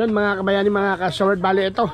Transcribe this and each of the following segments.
Yun mga kabayani, mga ka-Sword Valley ito.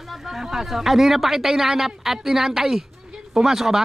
Kanina pa kita inaanap at inaantay. Pumasok ka ba?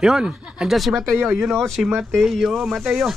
Yun, andyan si Mateo. You know, si Mateo. Mateo.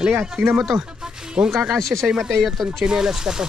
Halika, tingnan mo to. Kung kakasya sa Mateo tong chinelas na to.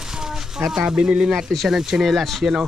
At ah, binili natin siya ng chinelas, you know.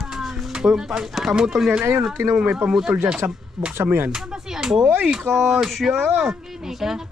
Kung pa- pamutol niyan, ayun, tingnan mo may pamutol dyan sa buksan mo yan. Ano? Hoy, kasya!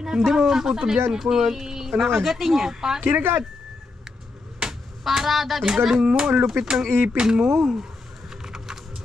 Hindi mo ko putol talaga yan. Kung ano ka. Agatin niya. Pa- Kinagat! Para daddy Ang galing mo, ang lupit ng ipin mo.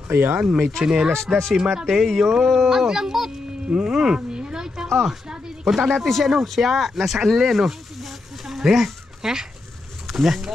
Ayan, may chinelas na si Mateo. Ang lambot. Mm. Hello, Chang. Oh, punta natin si ano, siya, nasa kanila yan, no? Liga. Ha? Liga.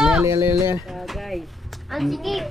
Liga, liga, liga. guys. Ang sikip.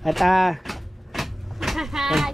At ah,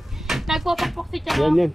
Nagpapakpok si Chang. yan yun.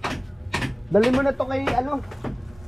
Dali mo na to kay ano.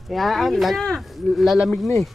Kaya, ah, Ayos la- na. lalamig na eh.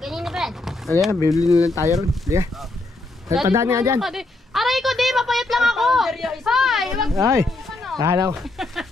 Ganyan na, Brad. Ano yan, bibili na lang tayo ron. Liga. Ay, padaan nga dyan. Aray ko, di. Mapayat lang ako. Hi! Wag Ay, kala ko.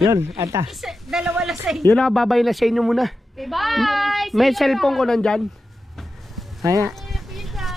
Yun, at ah, Dalawa lang sa inyo. yun na, babay na sa inyo muna. Bye! May cellphone ko nandyan. Kaya,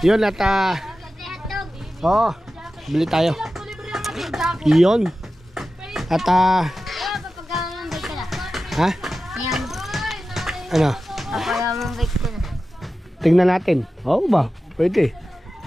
yun at ah, oo, bili tayo. Yun. At ah, na. ha? Ano? Papagawa mo bike ko na. Tingnan natin. Oo ba? Pwede.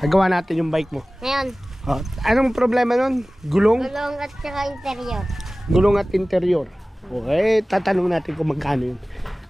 Nagawa natin yung bike mo. Ngayon, Oh, anong problema nun? Gulong? gulong at saka interior. Gulong at interior. Okay, tatanong natin kung magkano yun.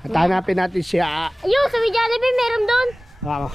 At hanapin natin siya. Ayun, sa Jollibee meron doon. Ah,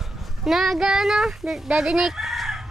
Nag, ano, Daddy Nick.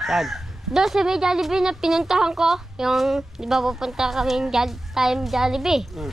saan? Doon sa may Jollibee na pinuntahan ko, yung, di ba pupunta kami yung Jol- time Jollibee. Hmm.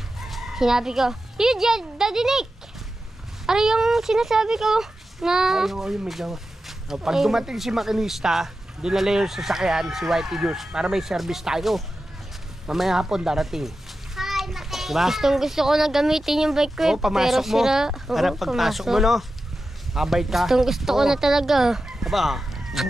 Sinabi ko, yun, Nick! Ano yung sinasabi ko na, Ay, oo, yung may gawa. Oh, pag dumating si makinista, dinala yung sasakyan, si Whitey Juice, para may service tayo. Mamaya hapon darating. Diba? gustong gusto ko na gamitin yung bike ko, eh, Oo, pamasok pero mo. sira. Para Oo, pagpasok mo, no? Abay ka. Gustong gusto ko Oo. na talaga. Aba,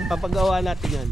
papagawa natin yan.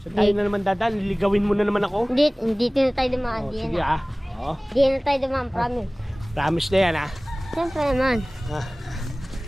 So tayo na naman dadaan, liligawin mo na naman ako. Hindi, hindi na tayo dumaan. Oh, Hindi sige na. ah. Oh, Hindi na tayo dumaan, promise. promise na yan ah. Siyempre naman. ah.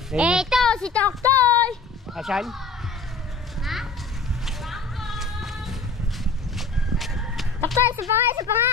Eh, ito, si Toktoy! Asan? Toktoy, isa pa nga, isa pa nga!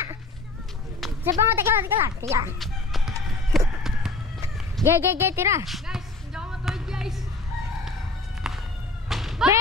Isa pa nga, teka lang, teka lang. Teka lang. Gay, gay, gay, tira. Guys, hindi ako matuwid guys. Bang!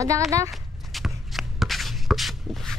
Kada, kada.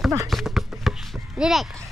Aba. Direct.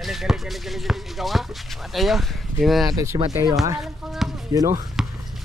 Galing, galing, galing, galing, galing. Ikaw ah. Mateo. Tingnan natin si Mateo ha. Mo. You know?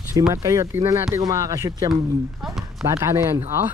Si Mateo, tingnan natin kung makakashoot yung bata na yan. Oh.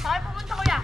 Saan pumunta kuya?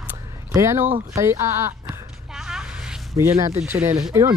Kaya ano, kay Aa. Bigyan natin sinelas. Ayun.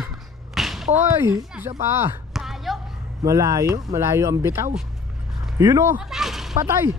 Oy, isa pa. Tayo. Malayo, malayo ang bitaw. Yun o, patay.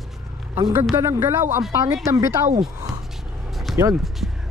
Ang ganda ng galaw, ang pangit ng bitaw. Yun.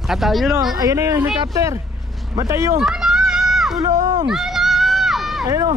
At uh, yun o, ayan na yung helicopter. Matayo. Tulong. Ayun o.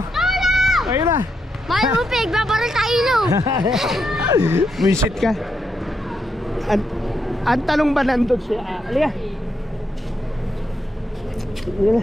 Ayun na. Mahal mo, pig. Babaril tayo, no? Visit ka. Ang, ang tanong ba nandun siya? Ah, Alika. Yun na.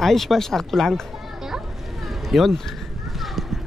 Ayos ba? Sakto lang. Yun.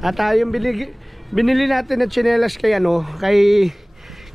At uh, yung binili, binili natin na tsinelas kay ano, kay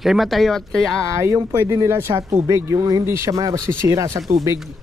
kay Matayo at kay Aa, yung pwede nila sa tubig, yung hindi siya masisira sa tubig.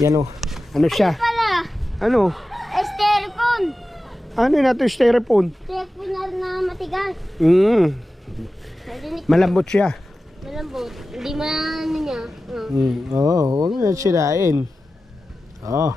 Yan o. Ano siya? Pala, Ano? styrofoam. Ano yun natin styrofoam? Styrofoam na, na matigas. Mm, malambot siya. malambot. Hindi mo na ano niya. Uh. Mm, Oo, oh, huwag na sirain. Oo, oh,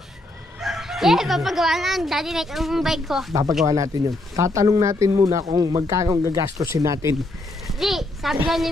Yeah, papagawa na. Daddy, like, ang bike ko. papagawa natin yun. Tatanong natin muna kung magkano ang gagastusin natin. Di, sabi na ni,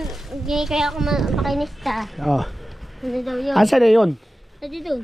kaya ako ma- makinista. Oh. Ano daw yun? Asa na yun? Sabi doon.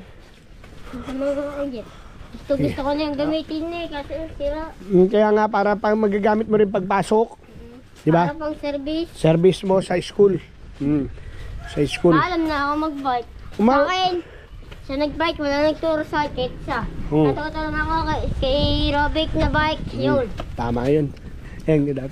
Sa mga agent. Gusto, gusto ko na yung gamitin na eh. Kasi sira. Mm, Kaya nga para pang magagamit mo rin pagpasok. Di ba? Para pang service. Service mo sa school. Mm. Sa school. Alam na ako mag-bike. Sa Uma- akin, siya nag-bike, wala nagturo sa akin. Siya. Oo. Natuto lang ako kay, kay Robic na bike. Yun. Tama yun. Yan, ganun.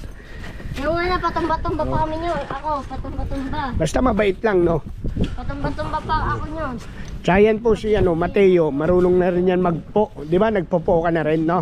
Yung una, patumba-tumba pa kami yun. Ako, patumba-tumba. Basta mabait lang, no? Patumba-tumba pa ako yun. Tsaka yan po si ano, Mateo, marunong na rin yan magpo. Di ba? Nagpopo ka na rin, no?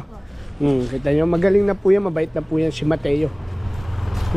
Hmm, kita nyo, magaling na po yan, mabait na po yan si Mateo.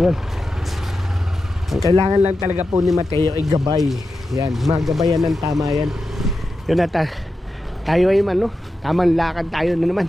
Yun. Ang kailangan lang talaga po ni Mateo ay gabay. Yan, magabayan ng tama yan. Yun at ah, tayo ay man, no? Tamang lakad tayo na naman.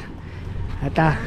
At ah,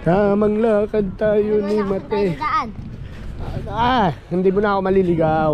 tamang lakad tayo ni Mateo. Ah, hindi mo na ako maliligaw.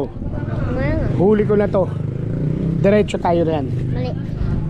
Huli ko na to. Diretso tayo na yan. Mali.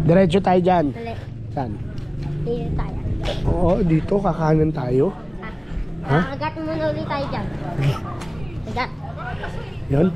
Diretso tayo dyan. Mali. Saan? Dito tayo. Oo, dito kakanan tayo. Ha? Ha? Agat muna ulit tayo dyan. Agat. Yun.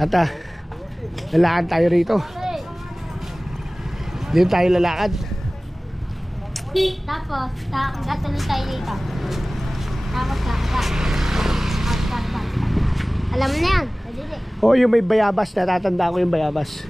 At ah, lalakad tayo rito. Dito tayo lalakad. Tapos, ta- agat ulit tayo dito. Tapos, agat. Alam mo na yan. Madali. Oh, yung may bayabas. Natatanda ko yung bayabas.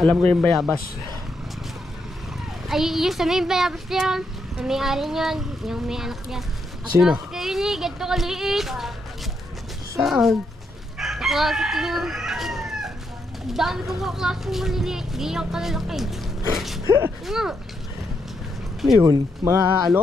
Alam ko yung bayabas. Ay, yung sa may bayabas yan. Ang may-ari niyan. Yung may anak niya. Sino? Kaklase kayo ni, ganito kaliit. Saan? Kaklase ko yun. Ang Dami kong kaklase maliliit. Ganyan kalalaki. Ano? Ano yun? Mga ano?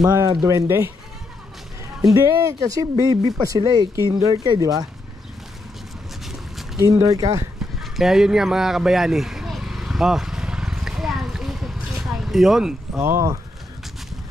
Mga duwende? Hindi, kasi baby pa sila eh. Kinder ka eh, di ba? Kinder ka. Kaya yun nga mga kabayani. Oh, Ayan, ikot ko tayo. yun. Oh,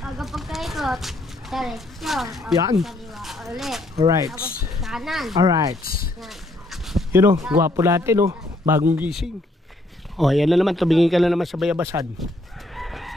Aga pagkaikot, diretso. Yan. Kaliwa ulit. alright. Tapos kanan. Alright. Yan. Yun o, gwapo natin o. Bagong gising. O, yan na naman. Tumingin ka na naman sa bayabasan.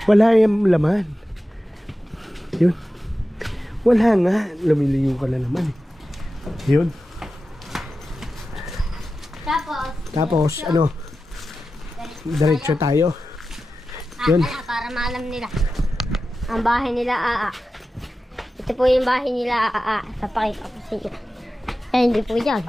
Wala yung laman. Yun. Wala nga. Lumilingon ka na naman. eh. Yun. Tapos, Tapos, ano, diretso tayo. Yun. Ah, ala, para maalam nila. Ang bahay nila, aa. Ito po yung bahay nila, aa. Papakita ko sa inyo. Yan, hindi po yan.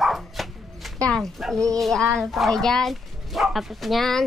Yan, i-ano po kayo dyan. Tapos yan.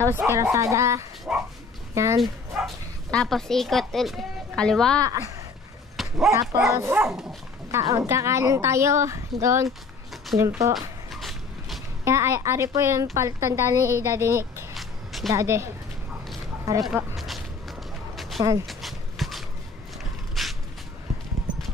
Tapos karasada. Yan. Tapos ikot ul- kaliwa. Tapos, ta magkakanan tayo. Doon. Doon po. Kaya ay, ari po yung palatanda ni Daddy Nick. Daddy. Ari po. Yan.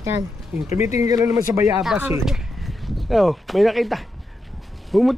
Yan. Hmm, Tumitingin ka na naman sa bayabas eh. Oh, may nakita. Humut.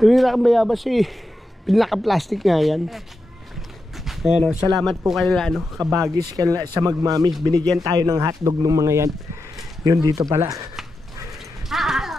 Tumira kang bayabas eh. Pinaka-plastic nga yan. Ayan o, salamat po kanila ano, kabagis kanila sa magmami. Binigyan tayo ng hotdog ng mga yan. Yun dito pala.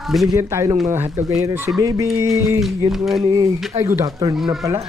Binigyan tayo ng mga hotdog. Ayan si baby. Good morning. Ay, good afternoon na pala.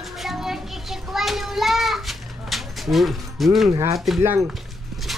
Hmm, hmm hatid lang.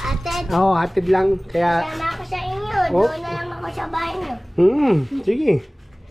Ate, Oo, oh, hatid lang. Kaya, sama ako sa inyo. Oh. Doon na lang ako sa bahay niyo. hmm, sige.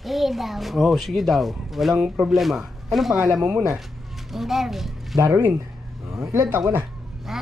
Eh, daw. Oo, oh, sige daw. Walang problema. Anong pangalan mo muna? Hindi. Darwin. Oh, ilan taon ka na? Ha?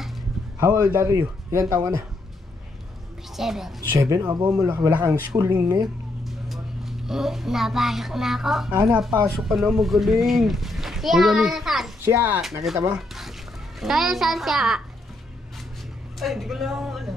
How old are you? Ilan taon ka na? Seven. Seven? Abo, wala, wala kang schooling ngayon. Napasok na ako. Ah, napasok ka na. Magaling. Siya, Magaling. ano saan? Siya, nakita mo? Kaya saan siya? Ay, hindi ko lang ano.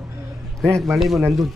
Ayan, mali mo nandun.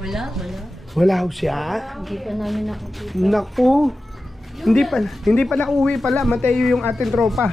Wala, wala. Wala ho siya. Hindi pa namin nakapit. Naku. Hindi pa, hindi pa nauwi pala. Mateo yung ating tropa.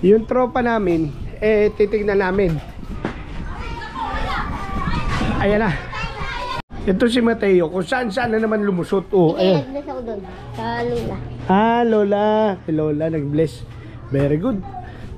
Yung tropa namin, eh, titignan namin. Ayan na. Ito si Mateo, kung saan saan na naman lumusot. Oh, Sige, ayan. nag ako doon. Sa Lula. Ah, Lola. Si Lola, nag-bless. Very good.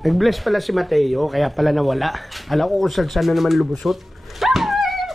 Nag-bless pala si Mateo, kaya pala nawala. Alam ko kung saan saan na naman lumusot.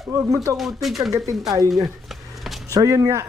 Huwag mo takutin, kagatin tayo niya. So yun nga,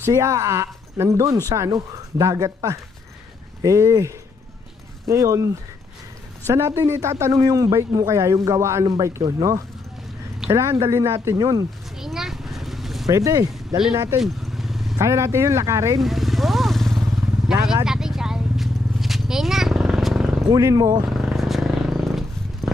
si Aa, nandun sa ano, dagat pa. Eh, ngayon, saan natin itatanong yung bike mo kaya, yung gawaan ng bike yun, no? Kailangan dalhin natin yun. Na. Pwede, dalhin natin. Kaya natin yun, lakarin. Oo. Lakad. Natin siya. Ayun na. kunin mo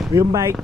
yung bike.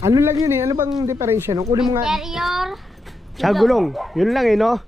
Ano lang yun eh? Ano bang diferensya no? Kunin mo nga Interior. sa gulong. Yun lang eh no?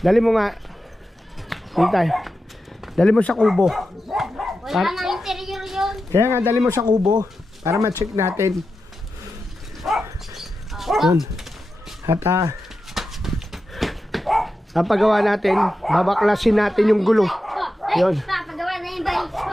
Dali mo nga. Dito tayo. Dali mo sa kubo. Wala Par- nang interior yun. Kaya nga dali mo sa kubo para ma-check natin. Yun. At ah, ang paggawa natin, babaklasin natin yung gulo. Yun.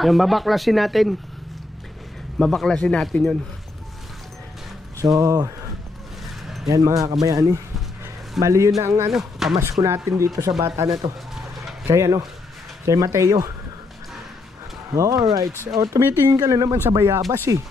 Yung mabaklasin natin. Mabaklasin natin yun. So, yan mga kabayani. Mali yun na ang ano, pamasko natin dito sa bata na to. Kay ano, kay Mateo. Alright. So, tumitingin ka na naman sa bayabas eh.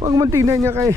Huwag mo tingnan niya kay,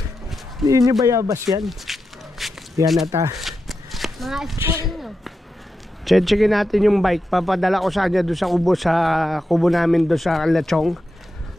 hindi niya bayabas yan. Yan at ah, Mga school nyo. Check-checkin natin yung bike. Papadala ko sa kanya doon sa kubo sa kubo namin doon sa Lechong.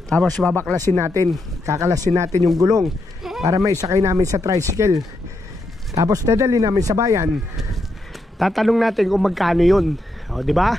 Tapos babaklasin natin. Kakalasin natin yung gulong para maisakay namin sa tricycle. Tapos dadali namin sa bayan. Tatanong natin kung magkano yun. O, di ba?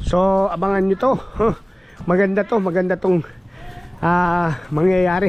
So, abangan nyo to. Huh. Maganda to. Maganda tong ah, mangyayari.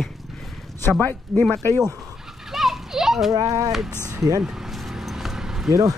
Sa bike ni Mateo. Alright. Yan. You know.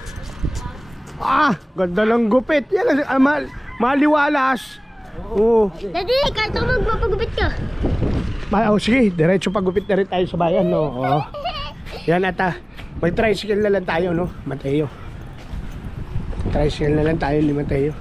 Ah, ganda ng gupit. Yan, ah, mal maliwalas. Oo. Daddy, kahit ako magpapagupit ka. Ma oh, sige, diretso pagupit na rin tayo sa bayan, no? Oo. Yan ata. May tricycle na lang tayo, no? Mateo. Tricycle na lang tayo ni Mateo.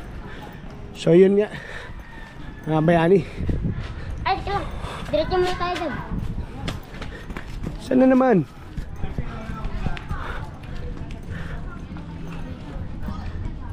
So, yun nga. Mga bayani. Ay, ito. Diretso muna tayo doon. Saan na naman?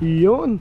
Yun.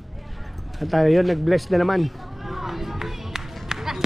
At tayo yun, nag-bless na naman.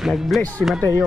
Nag-bless si Mateo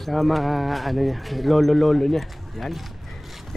sa mga ano niya, lolo-lolo niya. Yan.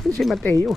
Yan si Mateo.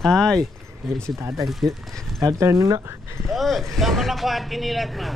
Ay, yan si tatay. Tatay no. Oy, tama na ko at kinilat na.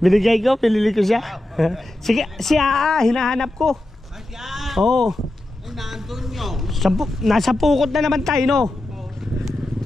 Binigay ko, pinili ko siya. Sige, si Aa, hinahanap ko. Ay, siya. Oo. Ay, nandun. Sa, pu- nasa pukot na naman tayo, no?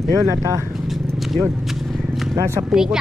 Yun, at ah, yun. Nasa pukot.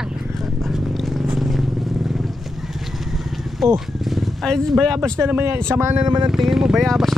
Oh, ay, bayabas na naman yan. Sama na naman ang tingin mo, bayabas.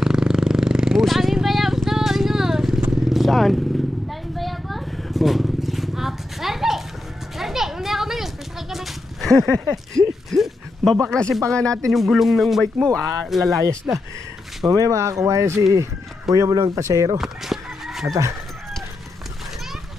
Musi. Daming bayabas na ano. Saan? Daming bayabas. Oh. Ah, Verde! Verde! Hindi ako mali. Sasakay kami. Babaklasin pa nga natin yung gulong ng bike mo. Ah, lalayas na. Mamaya makakuha si kuya mo ng pasero. At ah,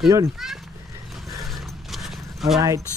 yun. Alright.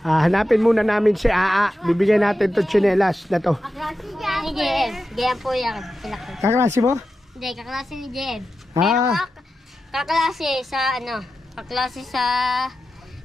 Ah, hanapin muna namin si Aa. Bibigyan natin to chinelas na to. Kaklase ni JM. JM po yan. Kilaki. Kaklase mo? Hindi, kaklase ni JM. Ah. Pero kak- kaklase sa ano, kaklase sa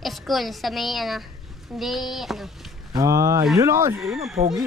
school, sa may ano, hindi ano. Ah, yun o. Yun ang pogi.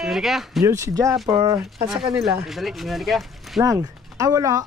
Pinili ka? Yun si Japper. Nasa kanila. Dali, pinili ka? Lang. Ah, wala.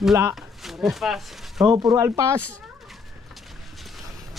Wala. Pass. Oh, puro alpas.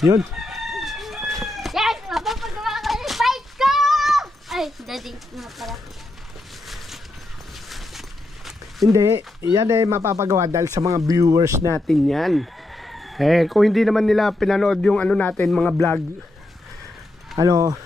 Yun. Yes! Mapapagawa ko ng bike ko! Ay, daddy nga pala. Hindi, yan eh mapapagawa dahil sa mga viewers natin yan. Eh, kung hindi naman nila pinanood yung ano natin, mga vlog, ano,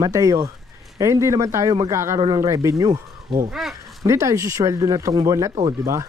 Mateo, eh hindi naman tayo magkakaroon ng revenue. Oh. Ah, Hindi tayo susweldo na tong buwan na to, di ba?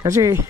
Kasi,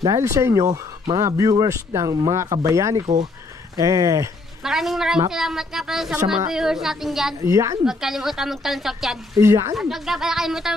dahil sa inyo, mga viewers ng mga kabayani ko, eh, Maraming maraming Ma- salamat nga pala sa, sa mga viewers natin dyan. yan, Huwag kalimutan magtalansak dyan. yan, At huwag pala kalimutan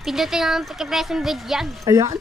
pindutin ang pikipesong bid dyan. ayan,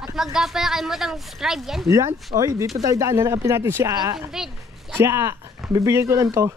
At huwag pala kalimutan mag-subscribe yan. yan. Oy, dito tayo daan, hanapin natin si Aa. Bid. Si Aa, bibigay ko lang to.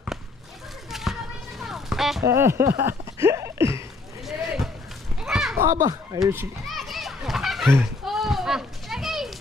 Eh, Aba, ayun si... ah.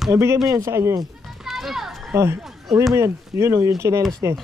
Eh, bigay mo yan sa kanya yan. Ah, uwi mo yan. Yun o, yung chinelas na yan.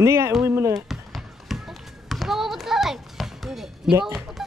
Hindi nga, uwi mo na. Di ba pupunta tayo? Hindi. Hindi,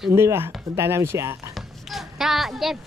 hindi ba? Punta namin si A. Ta, Jeb.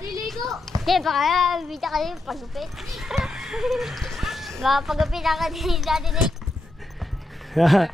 Liligo. Jeb, baka bita ka yung pagupit. Baka pagupit ako ni Daddy Nick.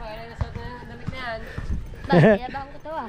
Ba, nilabahan ko to ah.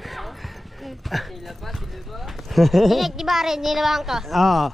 Nick, di ba rin? Nilabahan ko. Oo.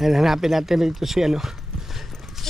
Hanapin natin rito si ano.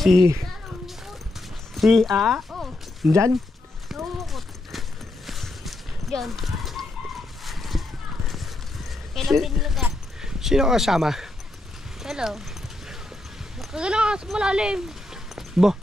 Si... Si A. Oo, Diyan. namumukot. Diyan. Kailan ka? Sino kasama? Hello. Nakagano ka sa malalim. Bo.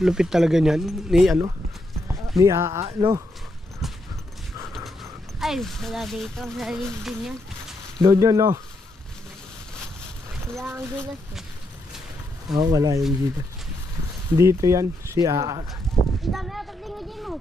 Lupit talaga niyan. Ni ano? Ni A. No? Ay, wala dito. Lalim din yan. Doon yun, no? Wala ang gilas eh. Oo, wala yung dito. Dito yan, si Aa. Ang dami na tabling din mo.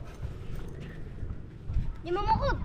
Di mo mukot.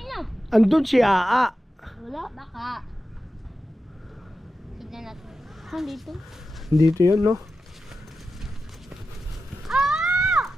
Ano? Andun si Aa. Wala. Baka. Tignan natin. Saan dito? Dito yun, no? Ah!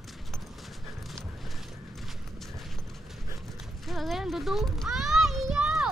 Ganyan, dudu. Ah, iyaw!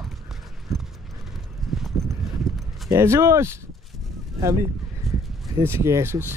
Jesus! Sabi, yan si Jesus.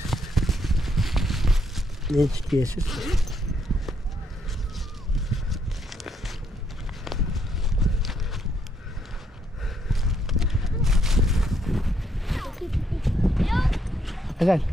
Yan si Jesus. Asan?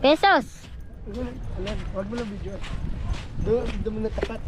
Pesos! Huwag mo lang video. Doon mo na tapat.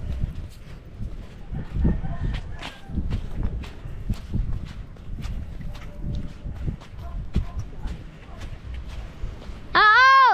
Oo!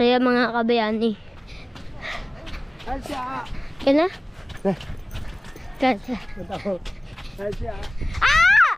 Ah, saya mga kabayani. Na? Eh. Mataw. Ayan si Aa. Ah!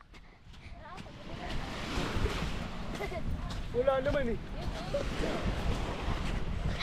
Wala naman eh.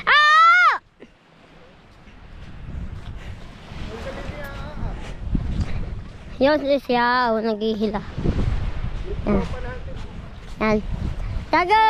Ah! Yun si siya, oh, naghihila. Yan. Yan. Tago!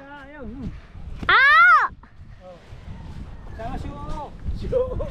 Ayan. hmm. Ah! Saka si Oo. Si Oo.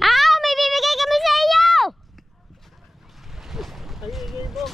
Ah! May bibigay kami sa iyo! Ay, ingay mo.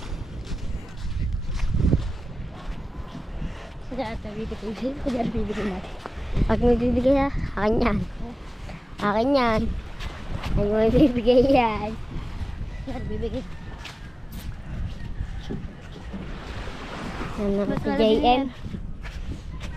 Bibigay sa'yo. Kaya bibigay natin. Pag may bibigay na, akin yan. Akin yan. Ay, may bibigay yan. Yan, bibigay. Yan naman si JM.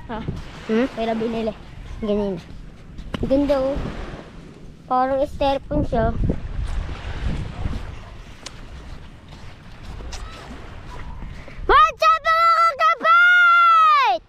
Ha? Hmm? Pero binili. Ganina. Ganda oh. Parang styrofoam siya. What's up mga kapit?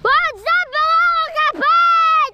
What's up mga kapit?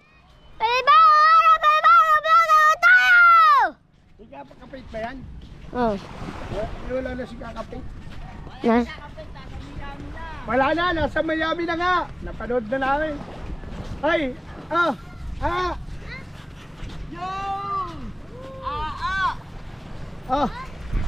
Panibawang araw, panibawang vlog na tayo! Hindi ka pa kapit ba yan? Oh, Eh, Wala na si kakapit. nas Wala na, nasa Miami na nga. Napanood na namin. Ay, ah, ah. Ah,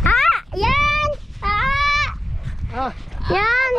Ah! Yan! Ah! ah. Yan!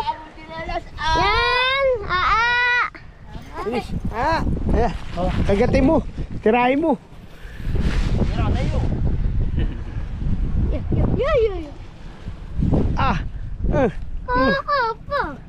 Yan! Ah! Ah! Bilis. Ah. Ayan. Oh, kagatin mo. Tirahin mo. Ah. Uh, Ah!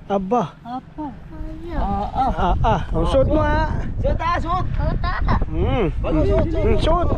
Apa? Aba. Apa? Ayaw. Ah, ah. Ang suot mo ah. Suot ah, suot. Kota. Hmm. Bago, suot, suot. Hmm, suot.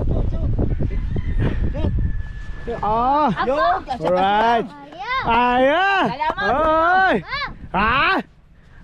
Ah. Apa? Alright. Ayan. Salamat. Ah! Ah.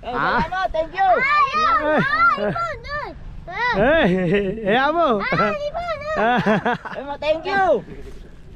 Oh, salamat, thank you. Eh. Ah! Ibon! Ay! Ah! Eh, ayaw mo. Ah! Ibon! Ah. Salamat, thank you.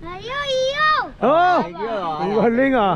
Ayaw! Iyaw! Oh. Thank you. Ang galing ah.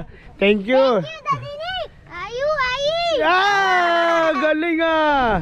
Thank you. Thank you, Daddy! Ah, galing ah.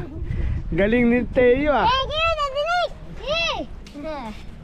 Galing ni Teo ah. Thank you, Daddy Nick! Eh!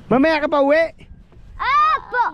Mamaya ka pa uwi. Apo!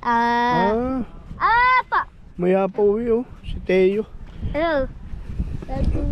Ah! Ah, Apo! maya pa uwi oh. Si Teo. Hello!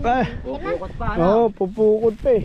Ah, Pupukot pa, Oo, oh, pupukot pa eh.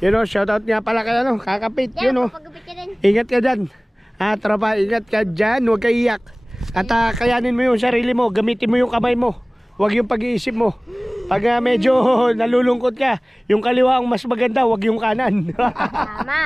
Yun oh, shoutout nga pala kay ano, kakapit. Yan, Yun oh. ka din. Ingat ka dyan. Ah, tropa, ingat ka dyan. Huwag ka iyak. At ah, kayanin mo yung sarili mo. Gamitin mo yung kamay mo. Huwag yung pag-iisip mo. Pag ah, medyo nalulungkot ka, yung kaliwa ang mas maganda, huwag yung kanan. Tama!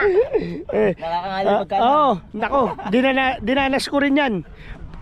eh, Nakakangalay ah, magkanan. Oo, nako, dinana, dinanas ko rin yan.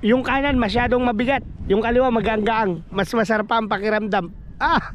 Yung kanan masyadong mabigat, yung kaliwa maganggaang. Mas masarap pa ang pakiramdam. Ah,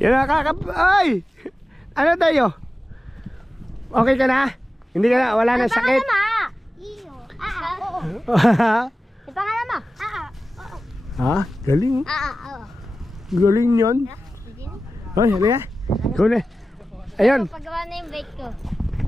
yun nakakap... Ay! Ano tayo? Okay ka na? Hindi ka na, wala na sakit? Ah! Iyo. Ah, ah, oo. Mo? Ah, ah, oo. ha? Galing. Ah, ah, oo. Galing na. Ay, halika. Ikaw na. Ayun. Paggawa na yung bait ko.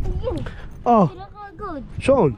Ayun. Oh, saan?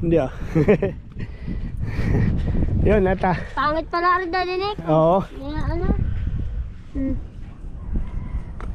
Hindi ah. Yun, nata. Pangit pala rin Daddy Nick. Oo. Kaya ano? Hmm.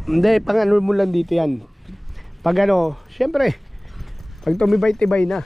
Hindi, pang ano mo lang dito yan. Pag ano, syempre, pag tumibay-tibay na.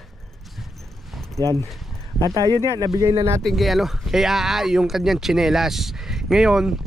Yan. At ayun yan, nabigay na natin kay ano, kay Aa yung kanyang tsinelas. Ngayon,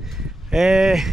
eh,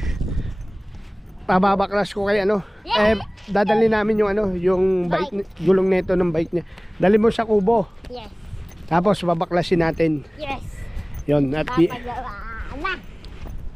pababaklas ko kay ano, eh, dadali namin yung ano, yung bike, gulong nito ng bike niya. Dali mo sa kubo. Yes. Tapos babaklasin natin. Yes. Yun, at Papagawa na.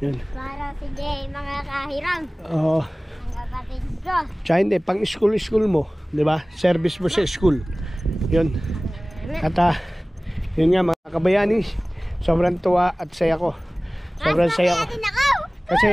yun. Para sige mga kahiram. Oo. Ang kapatid ko. Tsaka hindi, pang school-school mo, di ba? Service mo sa school. Yun. At ah, yun nga mga kabayani, sobrang tuwa at saya ko. Sobrang saya ko. Kasi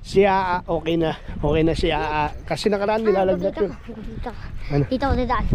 si Aa, okay na. Okay na si Aa. Kasi nakaraan nilalagnat yun. Dito. Ano? Dito ako dadaan.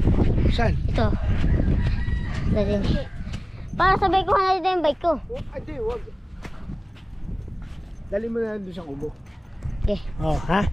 Saan? Ito. Daddy Nick. Para sabay ko na dito yung bike ko. Hindi, wag. Dali mo na doon sa kubo. Okay. Oh, ha?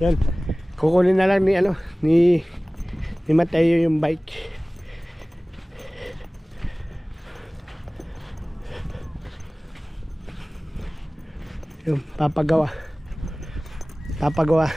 Yun. Kukunin na lang ni ano, ni ni Mateo yung bike. Yung papagawa. Papagawa.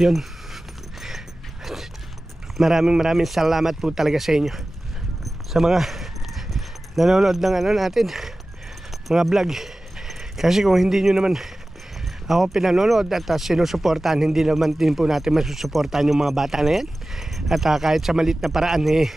Yun. Maraming maraming salamat po talaga sa inyo. Sa mga nanonood ng ano natin mga vlog kasi kung hindi nyo naman ako pinanonood at uh, sinusuportahan hindi naman din po natin masusuportahan yung mga bata na yan at ah, kahit sa malit na paraan eh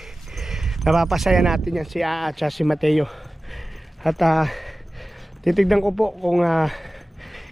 napapasaya natin yan si Aa at si Mateo at ah, titignan ko po kung ah,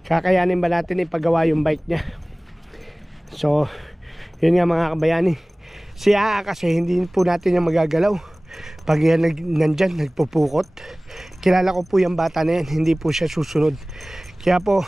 kakayanin ba natin ipagawa yung bike niya so yun nga mga kabayani si Aa kasi hindi po natin yung magagalaw pag yan nag, nandyan, nagpupukot. Kilala ko po yung bata na yan, hindi po siya susunod. Kaya po,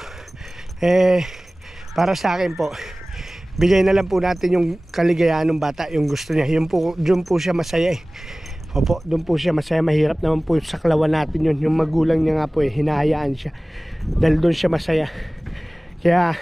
eh, para sa akin po, bigay na lang po natin yung kaligayahan ng bata, yung gusto niya. Yun po, doon po siya masaya eh. Opo, doon po siya masaya. Mahirap naman po sa saklawan natin yun. Yung magulang niya nga po eh, hinahayaan siya. Dahil doon siya masaya. Kaya,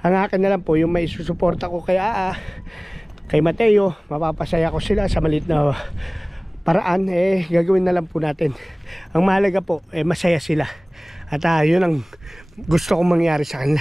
ang akin na lang po, yung may susuporta ko kay Aa, kay Mateo, mapapasaya ko sila sa malit na paraan eh gagawin na lang po natin ang mahalaga po eh masaya sila at ah, yun ang gusto kong mangyari sa kanila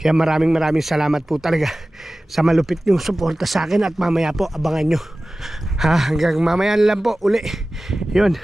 kaya maraming maraming salamat po talaga sa malupit yung suporta sa akin at mamaya po abangan nyo ha hanggang mamaya na lang po uli yun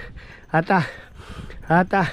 at ah at ah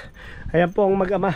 ayan po ang mag-ama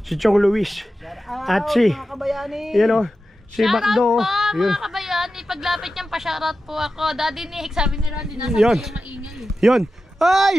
si Chong Luis at si Mga kabayani. yun o si Bakdo po, yun mga kabayani. Paglapit niyang pa-shoutout po ako. Daddy Nick, sabi ni Randy, nasa Yun. yung maingay. yun ay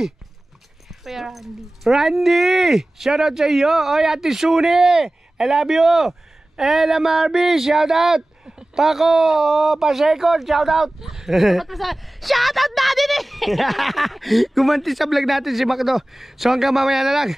Kuya Randy. Randy! Shout out sa iyo! Oy, Ate Suni! I love you! Ella Marby, shout out! Paco Paseco, shout out! Shout out Daddy Nick! Gumanti sa vlog natin si Macdo. So hanggang mamaya na lang.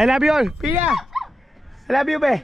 I love you all. Pia! I love you, be.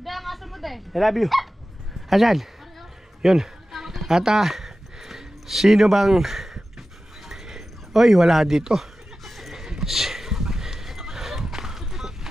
Hindi, ang aso mo din. I love you. Asan? Yun. At ah, sino bang... Oy, wala dito.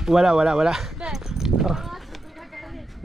Wala, wala, wala. Oh.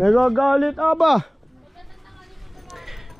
Nagagalit aba.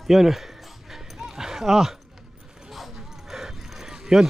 Yun. Ah. Yun.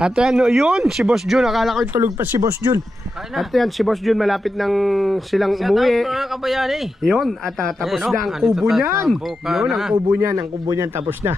At yan, yun, si Boss Jun. Akala ko tulog pa si Boss Jun. At yan, si Boss Jun malapit nang silang umuwi. mga kabayani. Yun, at ah, tapos Ayan, oh, na ang kubo niyan. Yun, na. ang kubo niyan, ang kubo niyan tapos na.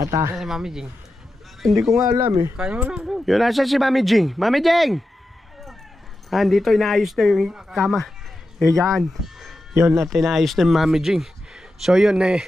At ah, si Mami Jing. hindi ko nga alam eh. Kaya mo na. Yun, nasa si Mami Jing. Mami Jing! Ah, dito inaayos na yung kama. Higaan. Yun, na yung Mami Jing. So yun eh.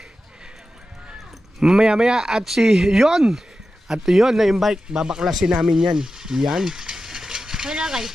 Maya maya at si yun. At yun na yung bike. Babaklasin namin yan. Yan. Wala kayo.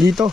Dito.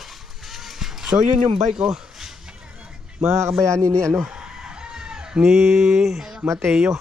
So yun yung bike oh. Mga kabayani ni ano ni Mateo.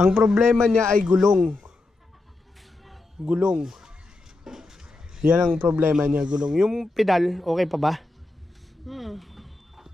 Ang problema niya ay gulong. Gulong. Yan ang problema niya, gulong. Yung pedal, okay pa ba? Hmm.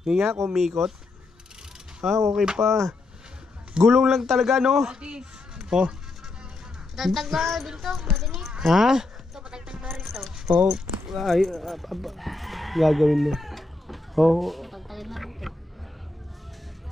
Hindi nga, kumikot. Ah, okay pa. Gulong lang talaga, no? Oh. Dagdag ba dito? Daddy Nick? Ha? Ito, patagtag ba rito? Oh, ay, ah, ah, ah, gagawin mo. Oh,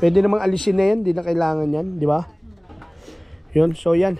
Pwede namang alisin na yan, di na kailangan yan, di ba? Yun, so yan.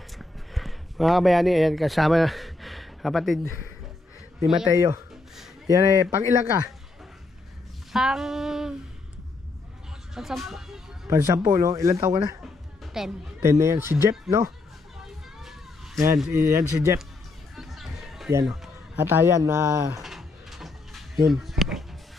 Mga kabayani, ayan, kasama kapatid ni Mateo. Yan eh, pang ilang ka? Pang... Sampu. Pansampo, no? Ilan taon ka na? Ten. 10 na yan. Si Jeff, no? Yan, yan si Jeff. Yan, no? At ayan, na... yun.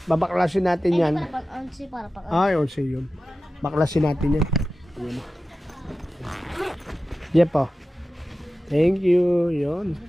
Babaklasin natin yan. Para pang onsi, para pang Ay, onse yun. Baklasin natin yan. Yun. Jeff, oh. Thank you. Yun.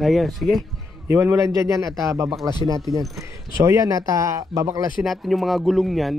Ayan, sige. Iwan mo lang dyan yan at ah, babaklasin natin yan. So yan, at ah, babaklasin natin yung mga gulong niyan.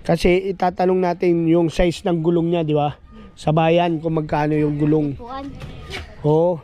Kasi itatanong natin yung size ng gulong niya, di ba? Sa bayan kung magkano yung gulong. Oo.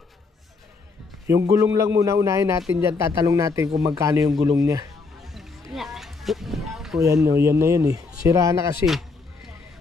Yung gulong lang muna unahin natin dyan. Tatanong natin kung magkano yung gulong niya. O yan, o, yan na yun eh. Sira na kasi.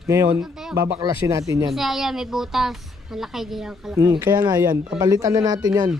Ngayon, babaklasin natin yan. Kasi ayan, may butas. Malaki din ang kalaki. Hmm, kaya nga yan. Papalitan na natin yan.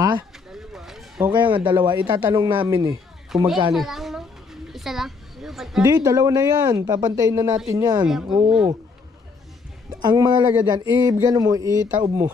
Ha? O kaya nga dalawa. Itatanong namin eh. Kung magkano. Isa lang, no? Isa lang. Hindi, dalawa na yan. Papantayin na natin yan. Oo. Ang mga laga dyan, eh, gano mo, itaob mo.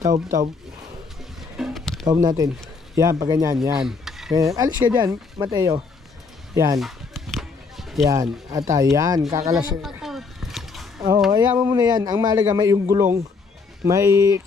Taob, taob. Taob natin. Yan, pag ganyan, yan. Eh, alis ka dyan, Mateo. Yan. Yan. At ah, yan, kakalas. Oo, oh, ayaman mo na yan. Ang mahalaga may yung gulong. May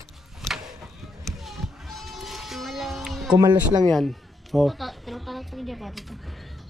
kumalas lang yan. Oh,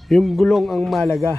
yung gulong ang mahalaga.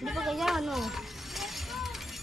Hindi pa kaya ano?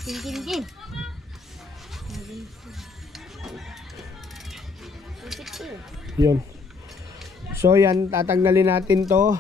Din-din-din. Yun. So yan, tatanggalin natin to.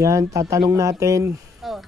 Yan, tatanong natin. Oh.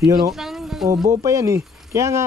Yun o. Parang O, buo pa yan eh. Kaya nga,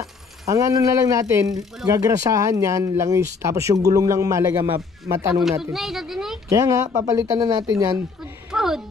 ang ano na lang natin, gagrasahan yan, langis, tapos yung gulong lang mahalaga ma- matanong natin. na eh. Kaya nga, papalitan na natin yan.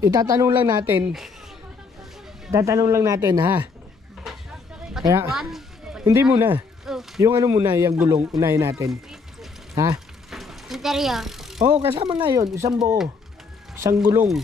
Itatanong lang natin. Itatanong lang natin ha. Kaya, hindi muna. Oh, Yung ano muna, yung gulong, unahin natin. Ha? interior. Oo, oh, kasama nga yun. Isang buo. Isang gulong.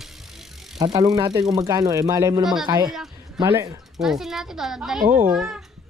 Tatalong natin kung magkano. Eh, malay mo naman kaya. Malay. Oo. Dali. Oo.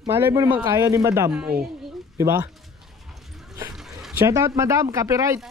Malay mo naman kaya ni madam. Oo. Di ba? Shout out madam, copyright.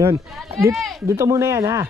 Yun. Dito, dito muna yan ha.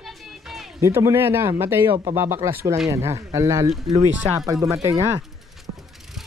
Dito muna yan ha. Mateo, pababaklas ko lang yan ha. Kala Luis ha, pag dumating ha.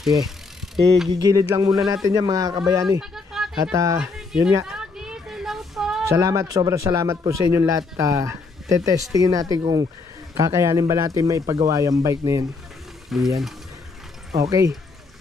Sige. Eh, gigilid lang muna natin yan mga kabayani. At ah, yun nga. Salamat, sobrang salamat po sa inyong lahat. Uh, tetestingin natin kung kakayanin ba natin maipagawa yung bike na yan. Yan. Okay.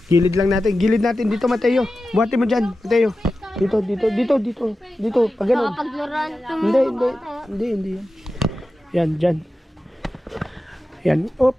Gilid lang natin. Gilid natin dito, Mateo. Buhatin mo dyan, Mateo. Dito, dito, dito, dito. Dito, pag ganun. Hindi, hindi. Hindi, hindi yan. Yan, dyan. Yan. Op.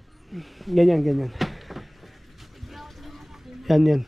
Ganyan, ganyan. Yan, yan.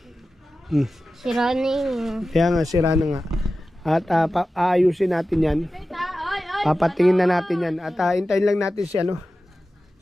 Hmm. Si Ronnie. Kaya nga, sira na nga. At pa- aayusin natin yan. Papatingin na natin yan. At ah, hintayin lang natin si ano,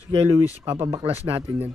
si Kuya Luis. Papabaklas natin yan.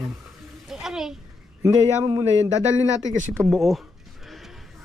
Eh, aray. Hindi, yaman muna yan. Dadalhin natin kasi ito buo.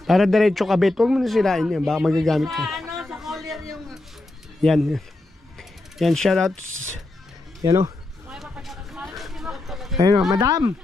Para diretso kabit. Huwag mo na sirain yan. Baka magagamit yan. Yan. Yan, yan shoutouts. Yan o. Ayun o, madam.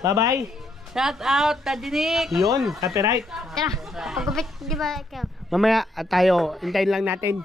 Bye-bye. Shout out, Tadinik! Yun, copyright. Tara, pagkupit, di ba ikaw? Mamaya at tayo, hintayin lang natin.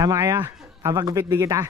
Sama kaya? Papagupit din kita.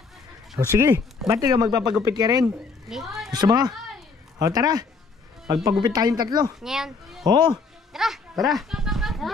O sige, ba't ikaw magpapagupit ka rin? Di? Gusto mo? O tara, magpagupit tayong tatlo. Ngayon. Oo, Tara! tara.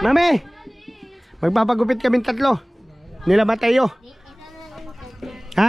Mami, magpapagupit kami tatlo. Nila Mateo. Ha?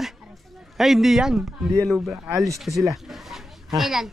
Ay, hindi yan. Hindi yan, ubra. Alis na sila. Ha? Kailan?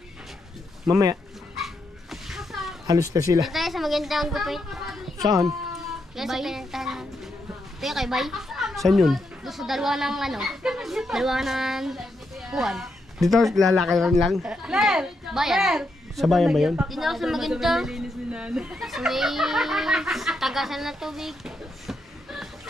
Mamaya. Alis na sila. Ito tayo sa magandang gupit. Saan? Yan sa pinuntahan. Yung kay Bay. Saan yun? Doon sa dalawa ng ano. Dalawa ng puwan. Dito, lalakaran lang. Bayan. Sa bayan ba yun? Dito ako sa maganda. Sa may tagasan na tubig.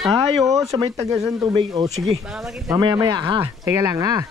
Ay, oo, sa may tagasan tubig. O, sige. Mamaya-maya, ha? Teka lang, ha?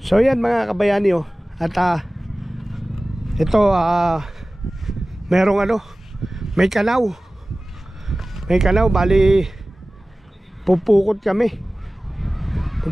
So, yan mga kabayani, oh. At, ah, ito, ah, merong ano, May kanaw. May kanaw, bali pupukot kami.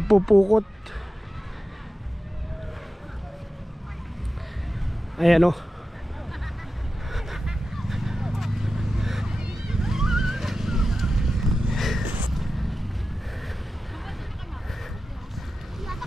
Pupukot. Ayan o.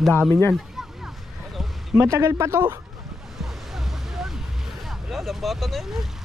Dami niyan. Matagal pa to. Wala, lambata na yan eh.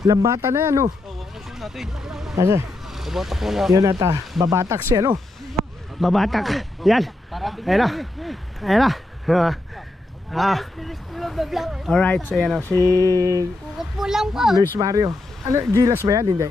Lambata na yan, wag na show natin. Kasi, Lambata ko na. yun ata, babatak si ano. Babatak. Yan. Ayan na. Ayan na. Ah. Ah. Alright, so yan o. Si Bukot po lang po. Luis Mario. Ano, Gilas ba yan? Hindi.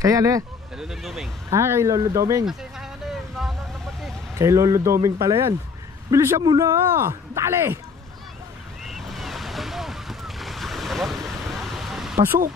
Kaya ano yan? Talulong duming. Ah, kay Lolo Doming. Kay Lolo Doming pala yan. Bilisan mo na! Dali! Pasok!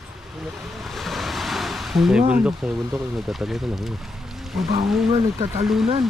May Ayan. bundok, may bundok. Nagtatali ko na. eh. Mabaho nga, nagtatalunan.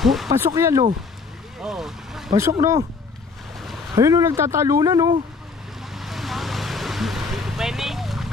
Oh, pasok yan, no? Pasok, no? Ayun, no, nagtatalunan, no?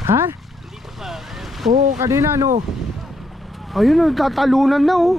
Ha? Oo, kanina, no? Ayun, no, nagtatalunan na, oh.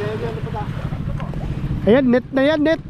Ayan, net na yan, net.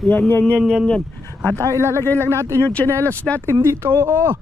Yan, yan, yan, yan, yan. At ah, ilalagay lang natin yung chinelas natin dito. Oo.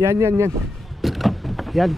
Yan, yan, yan. Yan.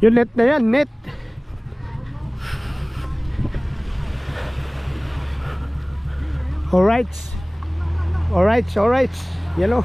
Yung net na yan, net. Alright. Alright, alright. Yan o.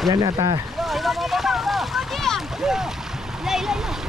Yan ata.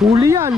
Huli yan.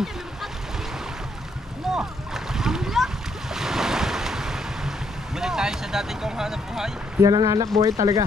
Balik tayo sa dati kong hanap buhay. Yan ang hanap buhay talaga.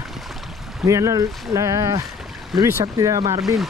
Ni ano, la, Luis at nila Marvin.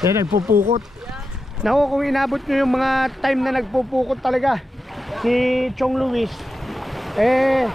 Yan nagpupukot. Naku, kung inabot nyo yung mga time na nagpupukot talaga. Si Chong Luis. Eh,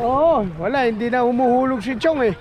Oo, wala, hindi na humuhulog si Chong eh.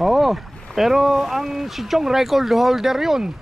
Oo, pero ang si Chong record holder yun.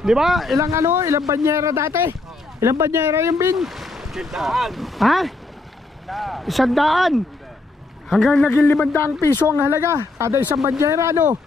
Di ba? Ilang ano, ilang banyera dati? Ilang banyera yung bin? Ha? Isang daan. Hanggang naging limandang piso ang halaga. Kada isang banyera, no?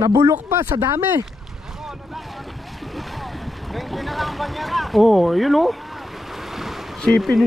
Nabulok pa sa dami. Oo, oh, yun oh. Sipin.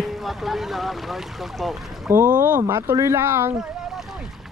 Oo, oh, matuloy lang.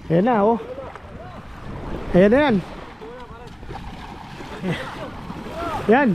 Ayan na, oh. Ayan na yan. Yan.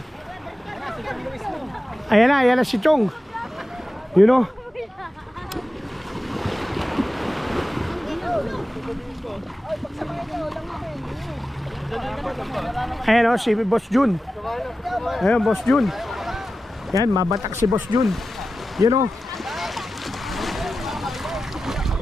Ayan na, ayan na si Chong. You know? Ayan o, si Boss Jun. Ayan, Boss Jun. Yan, mabatak si Boss Jun. Yun o.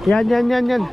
Yan, yan, yan, yan.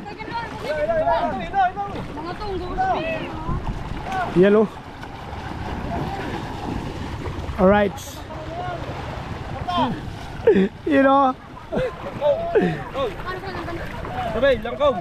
O. Alright. you know, Sabay, langkong.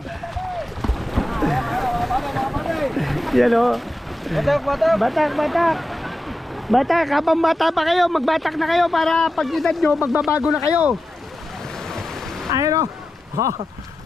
yan o. Batak, batak. Batak, batak. Batak, habang bata pa kayo, magbatak na kayo para pag edad nyo, magbabago na kayo. Ayun o.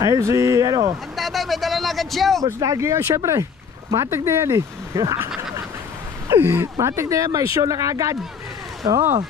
Ayun si, ano, Ang tatay, may dala na agad siya. Boss Lagi yun, syempre. Matik na yan eh. Matik na yan, may show na kagad. Oo.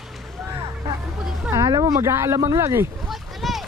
Alam mo, mag-aalamang lang eh.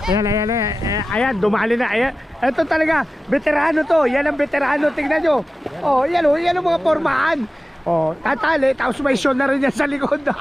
Ayan, ayan, ayan, ayan, ayan, dumali na, ayan. Ito talaga, veterano to, yan ang veterano, tingnan nyo. Oh, yan o, yan ang mga formahan. Oh, tatali, tapos may show na rin yan sa likod.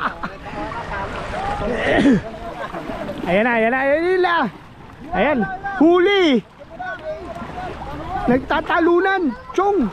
ayan na, ayan na, ayan nila. Ayan, huli. Nagtatalunan, chong.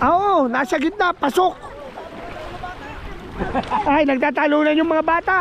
Oo, nasa gitna, pasok. Ay, nagtatalunan yung mga bata.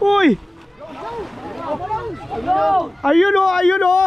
Uy! Ayun o, ayun o.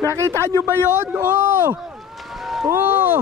Nakita nyo ba yun? Oo. Oo.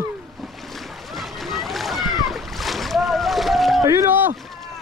Ayun o.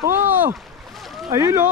Oo. Ayun o.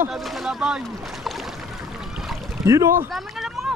Yun oh. Daming alam mo.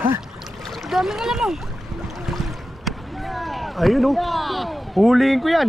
Ha? Daming alam mo. Ayun oh. Huliin ko yan.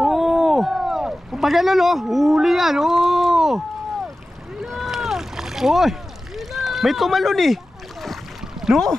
Oo. Pag ano no, huli yan. Oo. Oy. May tumalon eh. No?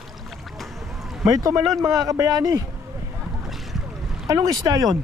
May tumalon mga kabayani. Anong isda yun?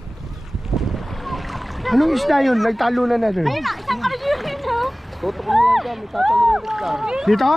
Anong isda yun? Nagtalo na na doon. Isang karyo yun, no? Tutok mo lang dyan, may tatalunod ka. Dito?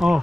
Oh.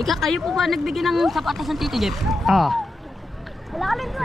Ika, kayo po ba nagbigay ng sapatas ng Tito Jeff? Ah.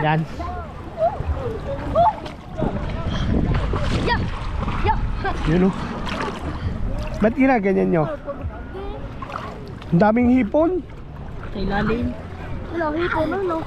Yan. Yup! Yup! Yun oh. Ba't ginaganyan nyo? Ang daming hipon. Sa ilalim. Wala, hipo na, no?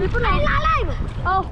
Hipo na, ilalim! Oh!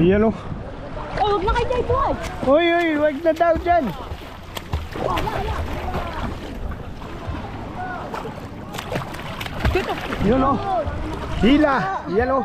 Yan oh. Oh, huwag na kayo dyan, boy! Uy, uy, wag na daw dyan. Yun oh. Hila. Yan oh.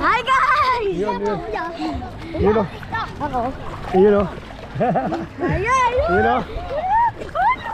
Hi, guys! Yun, yun. Yun oh. Ako? Yun oh. Ayan! Yun oh.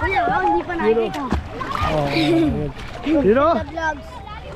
Kuya, hindi pa nakikita. Oh, yun. Yun oh. vlogs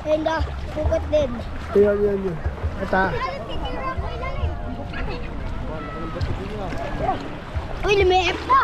and the pukat din. Yun, yun, yun. Ata. Uy, lumiip pa!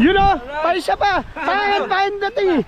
Yun oh. Pa isa pa. Pahan, pahan dating eh.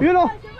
Yun oh.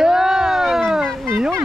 Yeah. Yun.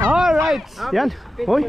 Alright. Yan. Hoy.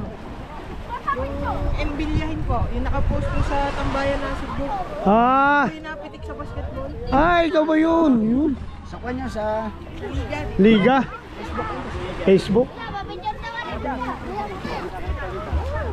Embilyahin po, yung nakapost po sa tambayan na Cebu. Ah. Yung napitik sa basketball. Ay, ikaw ba yun? Yun. Sa kanya sa Liga. Liga. Facebook.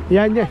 Yan yan.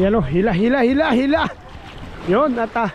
Yan o, hila, hila, hila, hila. Yun, ata.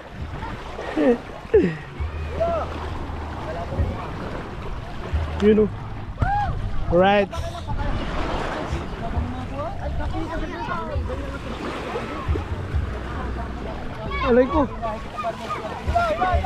Yun o. Right. Alay ko. Eh,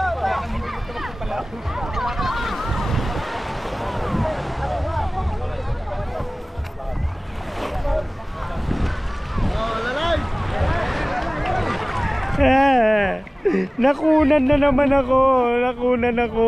nakunan na naman ako. Nakunan ako.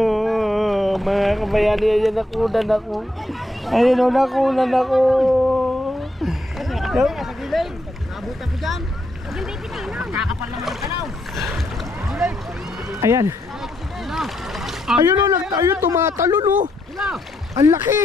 Mga kabayani, ayan, nakunan ako. Ayun o, nakunan ako. Na- Nabutan ko dyan. Ayan. Ayun o, nag ayun, tumatalon o. Ang laki.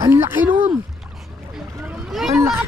Ang laki nun. Ang laki.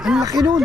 Ang laki nun.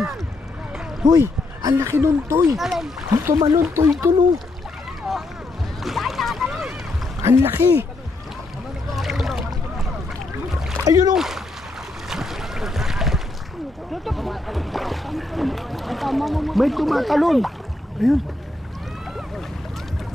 Hoy, ang laki nun, Toy. Tumalon, Toy, tulo. Ang laki. Ayun o. May tumatalon. Ayun.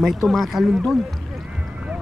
May tumatalon doon.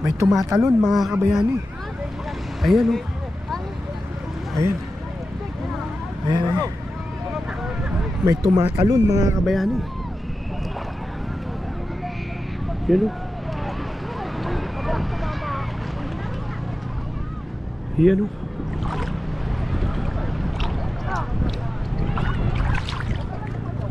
May tumatalon mga kabayani. Ayan o. Ayan. Ayan, ayan. May tumatalon mga kabayani. Yan o. Yan o.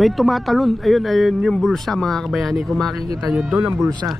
May tumatalon. Ayun, ayun yung bulsa mga kabayani. Kung makikita nyo, doon ang bulsa.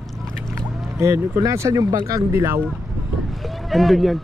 Ayun, kung nasan yung bangkang dilaw, andun yan.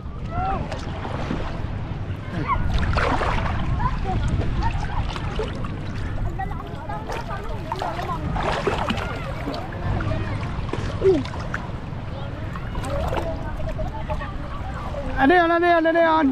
Ano yan, ano yan?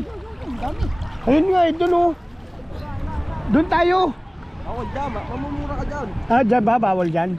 Ayun nga, eh, doon oh. Doon tayo. Ako dyan, ma- mamumura ka dyan. Ah, dyan ba? Bawal dyan?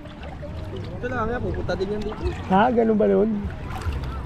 Ito lang nga, pupunta din yan dito. Ha? Ganun ba nun?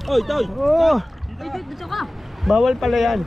Oy, Toy! Oh, Ay, dito ka. bawal pala yan.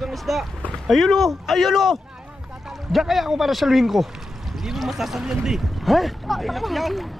Ayun oh! Ayun oh! Diyan kaya ako para saluhin ko. Hindi mo masasalyan di. Ha?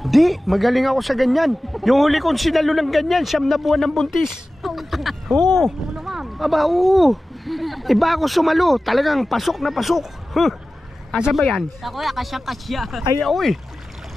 Di, magaling ako sa ganyan. Yung huli kong sinalo ng ganyan, siyam na buwan ng buntis. Oo. Aba, oo. Iba ako sumalo. Talagang pasok na pasok. Huh. Asa ba yan? Ako ya, kasyang kasya. Ay, oy.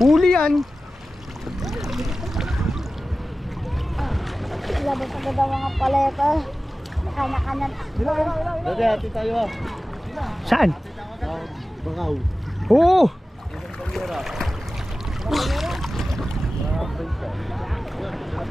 Huli yan. Labas ako daw mga paleta. Kanya-kanya. Dati, hati tayo ah. Saan? Bangaw. Oo.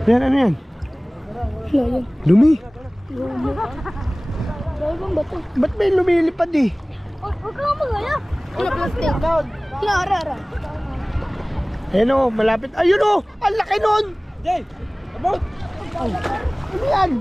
Yan, ano yan? Lumi. Ba't may lumilipad eh? Huwag ka magaya. Kina plastic. Kinara-ra. Ayan o, malapit. Ayun o! Ang laki nun! Jay! About! Ano yan?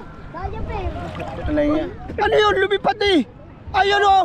Ano yan? Ano yun? Lumipad eh! Ayun o!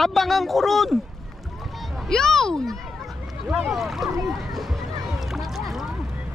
Abangan ko ron! Yun!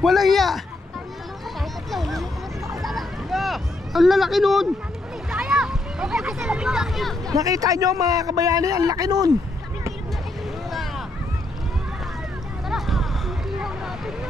Walang iya! Ang lalaki nun! Nakita nyo mga kabayani, ang laki nun!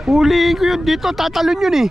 Huliin ko yun dito, tatalon yun eh.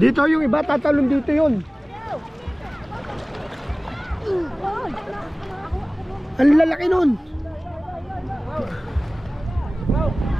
Dito yung iba, tatalon dito yun. Ang lalaki nun.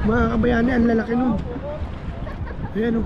Mga kabayani, ang lalaki nun. Ayan o.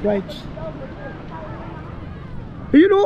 Right. Ayun o.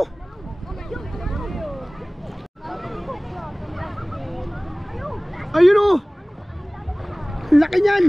Ayun o. Laki niyan.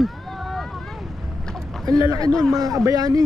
Ang lalaki nun mga kabayani.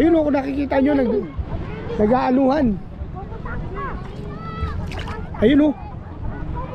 Ayun o kung nakikita nyo nag, nag-aaluhan. Ayun o.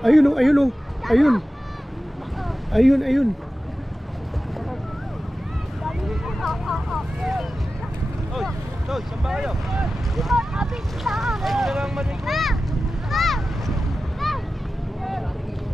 Ayun o, ayun o. Ayun. Ayun, ayun. Toy! Toy! Saan ba kayo? Na.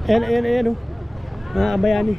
Ayan, ayan, ayan o. Mga kabayani.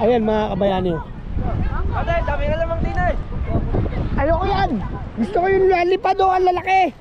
Ayan mga kabayani o. Ate, dami nga lamang din eh. Ayoko yan! Gusto ko yung lalipad o, ang lalaki!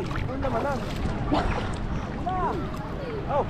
Toy, ito naman lang. Oh!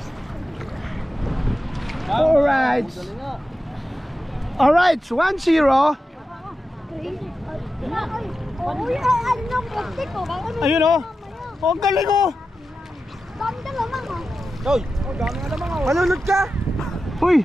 Alright! Alright, 1-0. Uy, ano nang plastic ko? Ano Ayun o. Oh, ang galing o. Oh. Oh, oh. Malunod ka! Uy,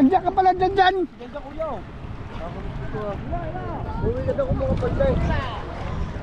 andiyan ka pala dyan dyan. Kuya oh. Nakakulit dito ah. Uwi ka daw.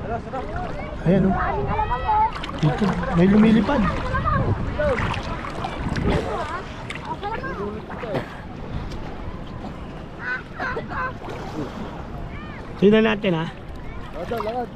Ala, sarap. Ayan o. Dito, may lumilipad. Tingnan natin ha. Lakad.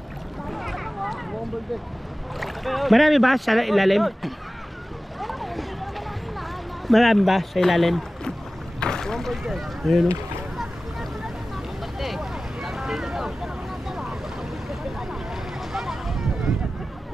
Marami ba sa ilalim? Marami ba sa ilalim? Ayun o.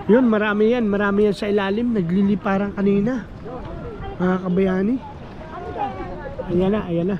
Yun, marami yan. Marami yan sa ilalim. Nagliliparang kanina. Mga kabayani. Ayan na, ayan na.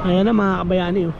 Ayan na mga kabayani. Oh.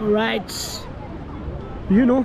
Alright. You know.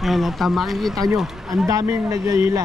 Ayan at uh, makikita nyo, ang daming naghihila.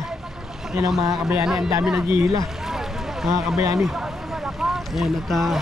Yan ang mga kabayani, ang daming naghihila. Mga kabayani. Ayan at uh,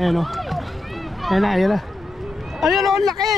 Ayan o. Ayan na, ayan na. Ayan o, ang laki!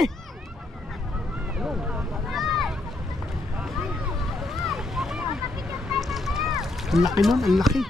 Ang laki nun, ang laki.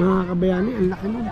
Mga kabayani, ang laki nun.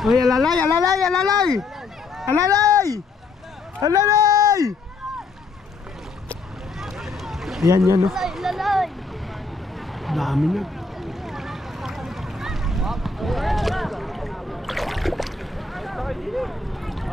Uy, alalay, alalay, alalay! Alalay! Alalay! Yan, yan, no? Lalay! Dami na.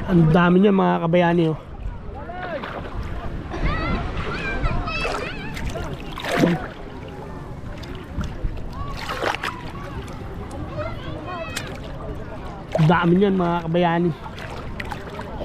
Ang dami niya mga kabayani oh. Dami niyan mga kabayani.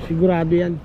Sigurado yan.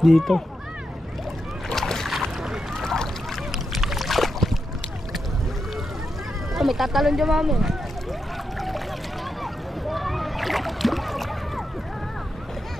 Dito. Oh, may tatalon dyan mami.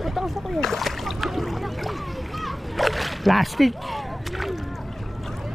Putang sa kuya. Plastic.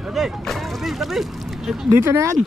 Tabi, tabi, tabi. Dito na yan.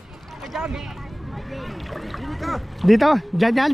Dito, dyan yan.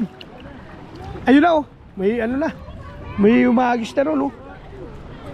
Ayun na oh. May ano na. May umagis na ron oh.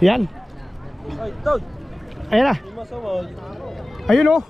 Yan. Ay, tol. Ayan na. Ayun oh.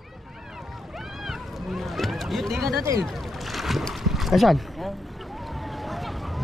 Yun, di ka dati. Asan?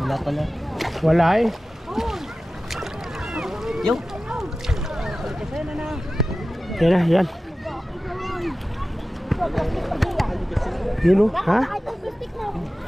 Wala pala. Wala eh. Yo. Yan na, yan. Yun oh. Ha?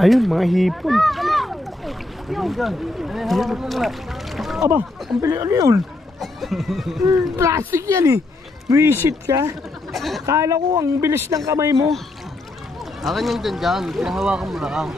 Ayun, mga hipon. Aba, ang pili, ano yun? Plastic yan eh. Visit ka. Kala ko ang bilis ng kamay mo. Akin yung dyan dyan. Pinahawakan mo lang.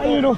Ayun oh.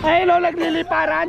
Ayun oh, nagliliparan.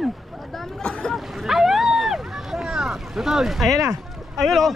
Ayan na. Ayun oh.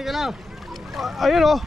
Ayun oh.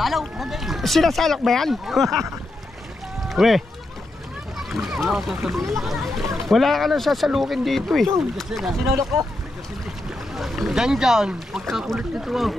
Salaw, nanday. Sinasalak ba yan? We, Wala ka nang sasalukin dito eh. Sinulok ko. Dyan dyan. Pagkakulit nito ah.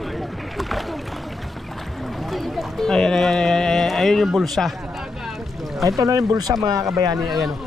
Ayan, ayan, ayan, ayan, yung bulsa. Ito na yung bulsa mga kabayani. Ayan o.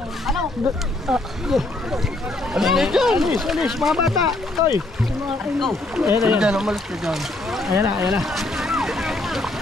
Alis na dyan. Alis, alis, mga bata. Toy. Ayan, ayan. dyan. Umalis ka dyan. Ayan na, ayan na.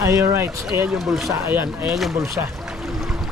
Ayun right. Ayan yung bulsa. Ayan, ayan yung bulsa.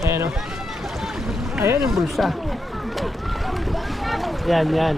Ayan o. Ayan yung bulsa. Yan, yan.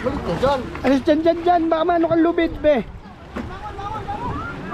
Balik ka dyan. Alis dyan, dyan, dyan. Baka mano kang lubid, be.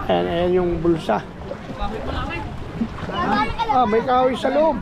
Ayan, ayan yung bulsa. Ah, may kahoy sa loob.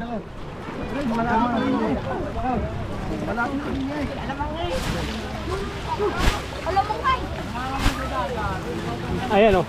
Ayan o.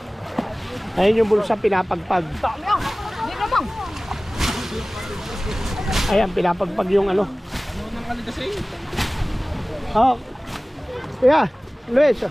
Ayan yung bulsa pinapagpag. Ayan, pinapagpag yung ano. Oh. Yeah, Luis.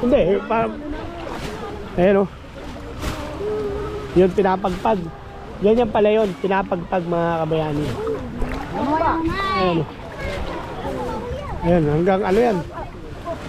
Hindi, para... Ayan o. Yun, pinapagpag. Yan yan pala yun, pinapagpag mga kabayani. Ayan o. Ayan, hanggang ano yan.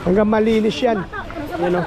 Hanggang malinis yan. Ayan o.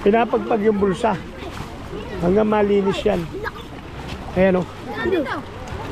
Pinapagpag yung bulsa. Hanggang malinis yan. Ayan o.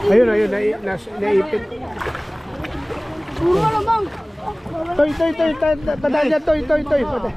Ayun, ayun, na, na, naipit. Toy, toy, toy, toy, padanya, toy, toy, toy, toy.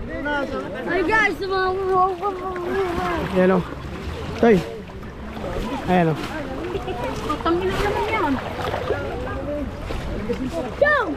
Ay guys, sumama Ayan o. Toy. Ayan o. Tangin naman yan. Chong!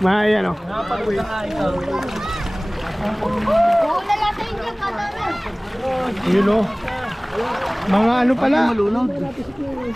Mga ayan o. Kadami. Yun o. Mga ano pala?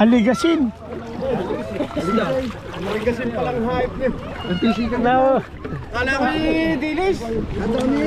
Aligasin. Aligasin palang hype din. Nagpisi ka Na, Kala ko ni Dilis. Ang dami.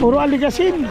puro aligasin.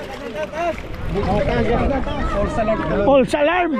False alarm.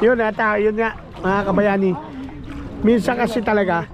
Yun ata, yun nga, mga kabayani. Minsan kasi talaga,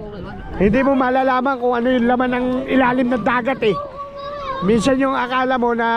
hindi mo malalaman kung ano yung laman ng ilalim ng dagat eh. Minsan yung akala mo na,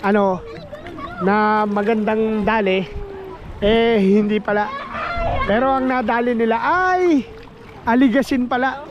ano, na magandang dali, eh hindi pala. Pero ang nadali nila ay aligasin pala.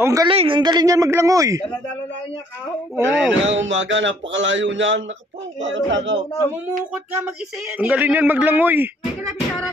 Ang galing, ang galing yan maglangoy. Kanina nga umaga, napakalayo niyan. Nakapang, bakit takaw? Namumukot ka mag-isa yan. Ang galing yan maglangoy. May ko sa.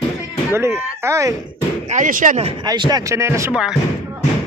Galing. Ay, ayos yan ah. Ayos yan. Sinelas mo ah.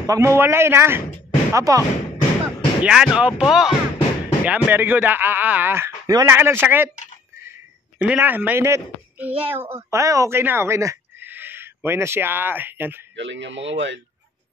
Huwag mo walain ah. Opo. Yan, opo. Yan, very good ah. Ah, ah, ah. Wala ka ng sakit. Hindi na, mainit. Iya, oo. Ay, okay na, okay na. Okay na siya. Yan. Galing yung mga wild.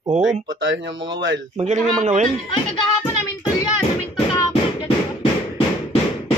Oo, Like pa tayo yung mga wild. magaling yung mga wel. Ay, kagahapon namin to yan. Namin to kahapon.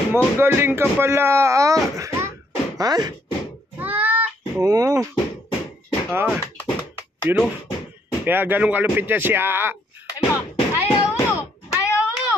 Magaling ka pala, ah. Ha? Ah, Oo. Ah. You know. Kaya ganun kalupit niya si Aa. Ay mo, ayaw mo. Ayaw mo.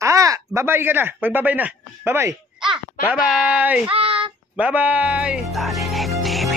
Ah, babay ka na. Magbabay na. Babay. ah, Bye-bye. ah. Bye-bye. Talinig TV.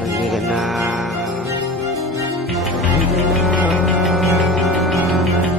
Hindi ka na.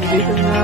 Dito na.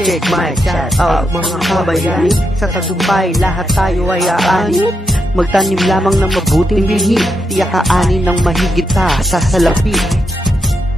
Check my shout out mga kabayani Sa tagumpay lahat tayo ay aani Magtanim lamang ng mabuting bihi Tiyak aanin ng mahigit pa sa salapi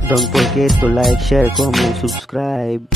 Don't forget to like, share, comment, subscribe